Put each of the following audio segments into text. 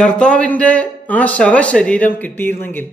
കർത്താവിന്റെ ആ ശവശരീരം കിട്ടിയിരുന്നെങ്കിൽ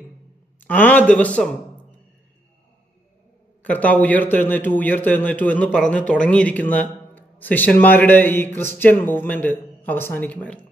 ആ ദിവസം കർത്താവ് ഉയർത്തെഴുന്നേറ്റു ഉയർത്തെഴുന്നേറ്റു എന്ന് പറഞ്ഞ് തുടങ്ങിയിരിക്കുന്ന ശിഷ്യന്മാരുടെ ഈ ക്രിസ്ത്യൻ മൂവ്മെന്റ് അവസാനിക്കുമായിരുന്നു.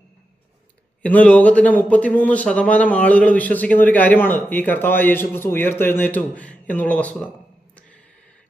ഇന്ന് ലോകത്തിന്റെ മുപ്പത്തിമൂന്ന് ശതമാനം ആളുകൾ വിശ്വസിക്കുന്ന ഒരു കാര്യമാണ് ഈ കർത്താവ് യേശു ക്രിസ്തു ഉയർത്തെഴുന്നേറ്റു എന്നുള്ള വസ്തുത.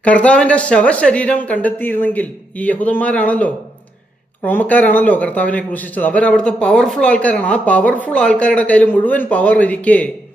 കർത്താവിന്റെ ശവശരീരം കണ്ടെത്തിയിരുന്നെങ്കിൽ ഈ യഹൂദന്മാരാണല്ലോ റോമക്കാരാണല്ലോ കർത്താവിനെ ക്രൂശിച്ചത്. അവർ അവിടുത്തെ പവർഫുൾ ആൾക്കാരാണ്. ആ പവർഫുൾ ആൾക്കാരുടെ കയ്യിൽ മുഴുവൻ പവർ ഇരിക്കെ.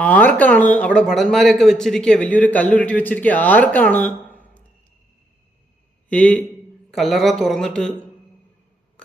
ആർക്കാണ് അവിടെ ഭടന്മാരെയൊക്കെ വെച്ചിരിക്കുക വലിയൊരു കല്ലുരുട്ടി വെച്ചിരിക്കുക ആർക്കാണ് ഈ കല്ലറ തുറന്നിട്ട്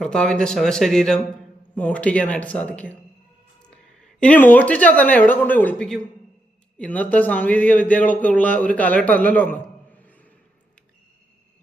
കർത്താവിന്റെ ശവശരീരം മോഷ്ടിക്കാനായിട്ട് സാധിക്കുക? ഇനി മോഷ്ടിച്ചാൽ തന്നെ എവിടെ കൊണ്ട് ഒളിപ്പിക്കും? ഇന്നത്തെ സാങ്കേതിക വിദ്യകളൊക്കെ ഉള്ള ഒരു കാലഘട്ടമല്ലല്ലോ അന്ന്.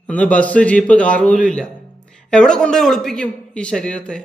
അന്ന് ബസ് ജീപ്പ് കാർ പോലും ഇല്ല. എവിടെ കൊണ്ടുപോയി ഒളിപ്പിക്കും ഈ ശരീരത്തെ?